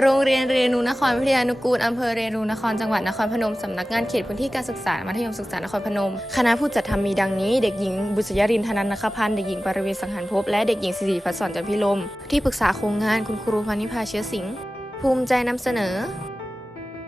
โรงเรียนเรนูนครวิทยานุกูลอำเภอเรนูนครจังหวัดนครพนมสำนักงานเขตพื้นที่การศึกษามัธยมศึกษานครพนม คณะผู้จัดทำมีดังนี้ เด็กหญิงบุษยรินทนันนคพันธ์เด็กหญิงปารวีสังหารภพและเด็กหญิงสิริพัฒน์สอนจันพิลม ที่ปรึกษาโครงงานคุณครูพานิพาเชื้อสิงห์ภูมิใจนำเสนอ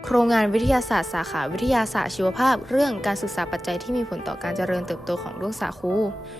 โครงงานวิทยาศาสตร์สาขาวิทยาศาสตร์ชีวภาพ เรื่องการศึกษาปัจจัยที่มีผลต่อการเจริญเติบโตของด้วงสาคู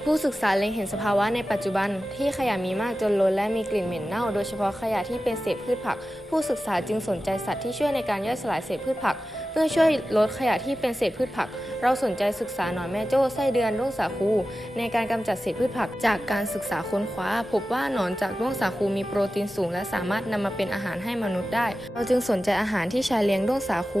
ผู้ศึกษาเล็งเห็นสภาวะในปัจจุบัน ที่ขยะมีมากจนล้นและมีกลิ่นเหม็นเน่า โดยเฉพาะขยะที่เป็นเศษพืชผัก ผู้ศึกษาจึงสนใจสัตว์ที่ช่วยในการย่อยสลายเศษพืชผัก เพื่อช่วยลดขยะที่เป็นเศษพืชผัก เราสนใจศึกษาหนอนแม่โจ้ไส้เดือนด้วงสาคู ในการกำจัดเศษพืชผัก จากการศึกษาค้นคว้า พบว่าหนอนจากด้วงสาคูมีโปรตีนสูง และสามารถนำมาเป็นอาหารให้มนุษย์ได้ เราจึงสนใจอาหารที่ใช้เลี้ยงด้วงสาคู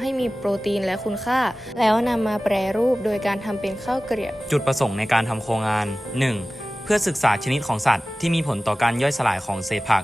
ให้มีโปรตีนและคุณค่า แล้วนำมาแปรรูปโดยการทำเป็นข้าวเกรียบ จุดประสงค์ในการทำโครงงาน 1. เพื่อศึกษาชนิดของสัตว์ ที่มีผลต่อการย่อยสลายของเศษผัก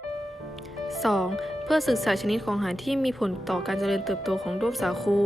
2. เพื่อศึกษาชนิดของอาหารที่มีผลต่อการเจริญเติบโตของด้วงสาคู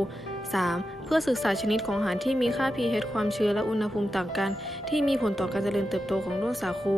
3. เพื่อศึกษาชนิดของอาหารที่มีค่า pH ความชื้นและอุณหภูมิต่างกัน ที่มีผลต่อการเจริญเติบโตของด้วงสาคู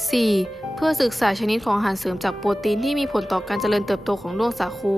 4. เพื่อศึกษาชนิดของอาหารเสริมจากโปรตีนที่มีผลต่อการเจริญเติบโตของด้วงสาคู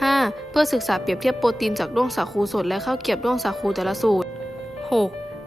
5. เพื่อศึกษาเปรียบเทียบโปรตีนจากด้วงสาคูสดและข้าวเกรียบด้วงสาคูแต่ละสูตร 6.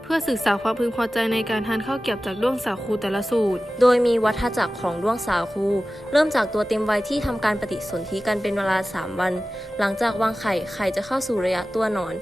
เพื่อศึกษาความพึงพอใจในการทานข้าวเกรียบจากด้วงสาคูแต่ละสูตร โดยมีวัฏจักรของด้วงสาคู เริ่มจากตัวเต็มวัยที่ทำการปฏิสนธิกันเป็นเวลา 3 วัน หลังจากวางไข่ไข่จะเข้าสู่ระยะตัวหนอน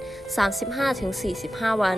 35-45 วัน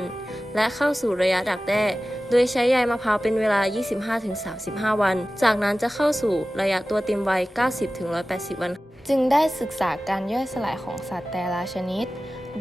และเข้าสู่ระยะดักแด้โดยใช้ใยมะพร้าวเป็นเวลา 25-35 วัน จากนั้นจะเข้าสู่ระยะตัวเต็มวัย 90-180 วัน จึงได้ศึกษาการย่อยสลายของสัตว์แต่ละชนิด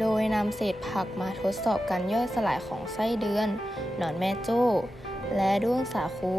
โดยนำเศษผักมาทดสอบการย่อยสลายของไส้เดือน หนอนแม่โจ้ และด้วงสาคู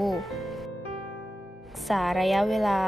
ศึกษาระยะเวลา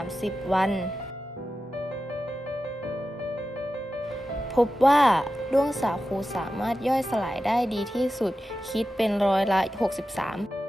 30 วัน พบว่าด้วงสาคูสามารถย่อยสลายได้ดีที่สุดคิดเป็นร้อยละ 63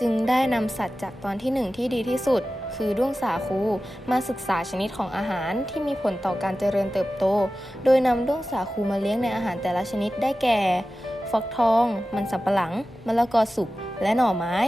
จึงได้นำสัตว์จากตอนที่หนึ่งที่ดีที่สุด คือด้วงสาคูมาศึกษาชนิดของอาหารที่มีผลต่อการเจริญเติบโต โดยนำด้วงสาคูมาเลี้ยงในอาหารแต่ละชนิดได้แก่ ฟักทอง มันสำปะหลัง มะละกอสุก และหน่อไม้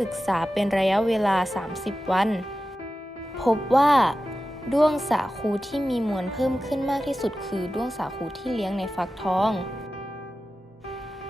ศึกษาเป็นระยะเวลา 30 วัน พบว่า ด้วงสาคูที่มีมวลเพิ่มขึ้นมากที่สุดคือด้วงสาคูที่เลี้ยงในฟักทอง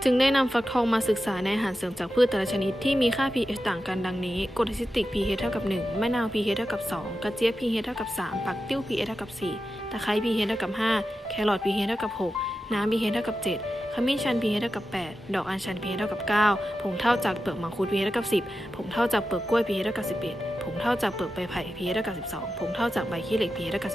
จึงได้นำฟักทองมาศึกษาในอาหารเสริมจากพืชแต่ละชนิดที่มีค่า pH ต่างกันดังนี้กรดอะซิติก pH เท่ากับ 1 มะนาว pH เท่ากับ 2 กระเจี๊ยบ pH เท่ากับ 3 ปักติ้ว pH เท่ากับ 4 ตะไคร้ pH เท่ากับ 5 แครอท pH เท่ากับ 6 น้ำ pH เท่ากับ 7 ขมิ้นชัน pH เท่ากับ 8 ดอกอัญชัน pH เท่ากับ 9 ผงเท่าจากเปลือกมังคุด pH เท่ากับ 10 ผงเท่าจากเปลือกกล้วย pH เท่ากับ 11 ผงเท่าจากเปลือกใบไผ่ pH เท่ากับ12 ผงเท่าจากใบขี้เหล็ก pH เท่ากับ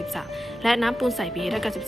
13 และน้ำปูนใส pH เท่ากับ14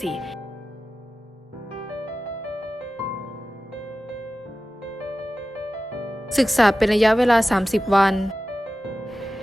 ศึกษาเป็นระยะเวลา 30 วัน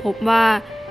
พบว่า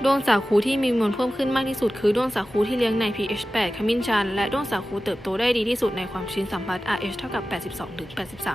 ด้วงสาคูที่มีมวลเพิ่มขึ้นมากที่สุดคือด้วงสาคูที่เลี้ยงใน pH 8 ขมิ้นชัน และด้วงสาคูเติบโตได้ดีที่สุดในความชื้นสัมผัส RH เท่ากับ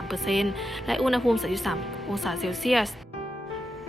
82-83%และอุณหภูมิ 33 องศาเซลเซียส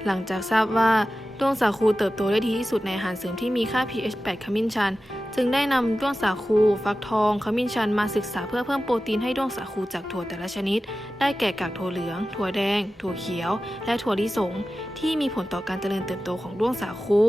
หลังจากทราบว่า ด้วงสาคูเติบโตได้ดีที่สุดในอาหารเสริมที่มีค่า pH 8 ขมิ้นชัน จึงได้นำด้วงสาคู ฟักทอง ขมิ้นชันมาศึกษาเพื่อเพิ่มโปรตีนให้ด้วงสาคูจากถั่วแต่ละชนิด ได้แก่กากถั่วเหลือง ถั่วแดง ถั่วเขียว และถั่วลิสง ที่มีผลต่อการเจริญเติบโตของด้วงสาคู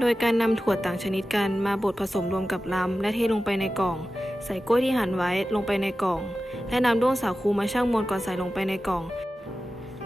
โดยการนำถั่วต่างชนิดกันมาบดผสมรวมกับลำและเทลงไปในกล่อง ใส่กล้วยที่หั่นไว้ลงไปในกล่อง และนำด้วงสาคูมาชั่งมวลก่อนใส่ลงไปในกล่อง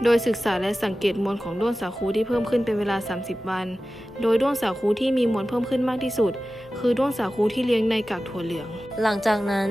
โดยศึกษาและสังเกตมวลของด้วงสาคูที่เพิ่มขึ้นเป็นเวลา 30 วัน โดยด้วงสาคูที่มีมวลเพิ่มขึ้นมากที่สุด คือด้วงสาคูที่เลี้ยงในกากถั่วเหลือง หลังจากนั้น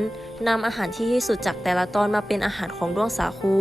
นำอาหารที่ที่สุดจากแต่ละตอนมาเป็นอาหารของด้วงสาคู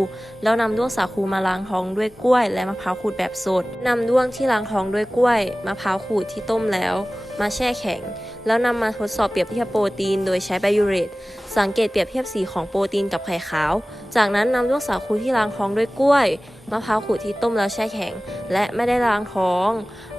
แล้วนำด้วงสาคูมาล้างท้องด้วยกล้วย และมะพร้าวขูดแบบสดนำด้วงที่ล้างท้องด้วยกล้วยมะพร้าวขูดที่ต้มแล้ว มาแช่แข็ง แล้วนำมาทดสอบเปรียบเทียบโปรตีน โดยใช้ไบยูเรตสังเกตเปรียบเทียบสีของโปรตีนกับไข่ขาว จากนั้นนำด้วงสาคูที่ล้างท้องด้วยกล้วยมะพร้าวขูดที่ต้มแล้วแช่แข็ง และไม่ได้ล้างท้อง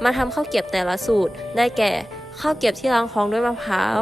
มาทำข้าวเกรียบแต่ละสูตร ได้แก่ข้าวเกรียบที่ล้างท้องด้วยมะพร้าว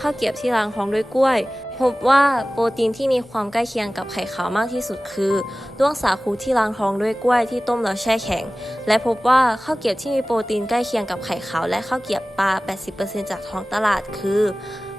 ข้าวเกรียบที่ล้างท้องด้วยกล้วย พบว่าโปรตีนที่มีความใกล้เคียงกับไข่ขาวมากที่สุดคือด้วงสาคูที่ล้างท้องด้วยกล้วยที่ต้มแล้วแช่แข็ง และพบว่าข้าวเกรียบที่มีโปรตีนใกล้เคียงกับไข่ขาวและข้าวเกรียบปลา 80%จากท้องตลาดคือ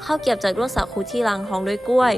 ข้าวเกรียบจากด้วงสาคูที่ล้างท้องด้วยกล้วย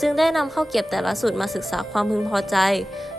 จึงได้นำข้าวเกรียบแต่ละสูตรมาศึกษาความพึงพอใจ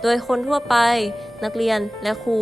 โดยคนทั่วไป นักเรียนและครู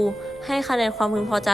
ให้คะแนนความพึงพอใจ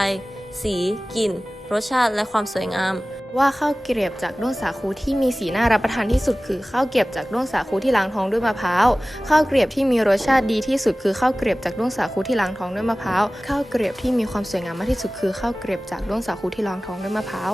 สี กลิ่น รสชาติและความสวยงาม ว่าข้าวเกลียบจากด้วงสาคูที่มีสีน่ารับประทานที่สุดคือข้าวเกลียบจากด้วงสาคูที่ล้างท้องด้วยมะพร้าวข้าวเกลียบที่มีรสชาติดีที่สุดคือข้าวเกลียบจากด้วงสาคูที่ล้างท้องด้วยมะพร้าวข้าวเกลียบที่มีความสวยงามมากที่สุดคือข้าวเกลียบจากด้วงสาคูที่ล้างท้องด้วยมะพร้าว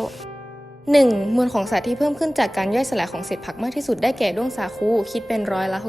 1. มวลของสัตว์ที่เพิ่มขึ้นจากการย่อยสลายของเศษผักมากที่สุดได้แก่ด้วงสาคู คิดเป็นร้อยละ 63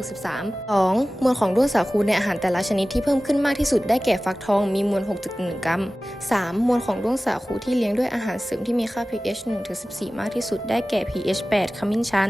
2. มวลของด้วงสาคูในอาหารแต่ละชนิดที่เพิ่มขึ้นมากที่สุดได้แก่ฟักทองมีมวล 6.1 กรัม 3. มวลของด้วงสาคูที่เลี้ยงด้วยอาหารเสริมที่มีค่า pH 1-14 มากที่สุดได้แก่ pH 8 ขมิ้นชัน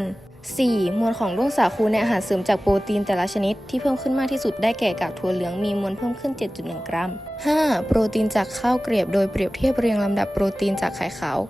4. มวลของด้วงสาคูในอาหารเสริมจากโปรตีนแต่ละชนิดที่เพิ่มขึ้นมากที่สุดได้แก่กากถั่วเหลืองมีมวลเพิ่มขึ้น 7.1 กรัม 5. โปรตีนจากข้าวเกรียบโดยเปรียบเทียบเรียงลำดับโปรตีนจากไข่ขาว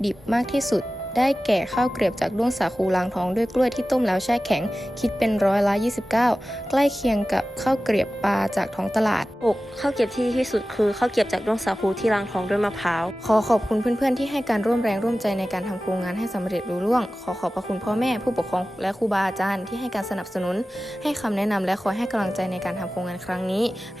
ดิบมากที่สุด ได้แก่ข้าวเกรียบจากด้วงสาคูล้างท้องด้วยกล้วยที่ต้มแล้วแช่แข็ง คิดเป็นร้อยละ29 ใกล้เคียงกับข้าวเกรียบปลาจากท้องตลาด 6. ข้าวเกรียบที่ดีที่สุดคือข้าวเกรียบจากด้วงสาคูที่ล้างท้องด้วยมะพร้าว ขอขอบคุณเพื่อนๆที่ให้การร่วมแรงร่วมใจในการทำโครงงานให้สำเร็จรุ่ร่วง ขอขอบพระคุณพ่อแม่ผู้ปกครองและครูบาอาจารย์ที่ให้การสนับสนุน ให้คำแนะนำและคอยให้กำลังใจในการทำโครงงานครั้งนี้ ใ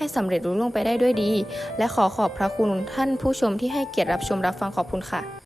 ห้สำเร็จรุ่ร่วงไปได้ด้วยดี และขอขอบพระคุณท่านผู้ชมที่ให้เกียรติรับชมรับฟังขอบคุณค่ะ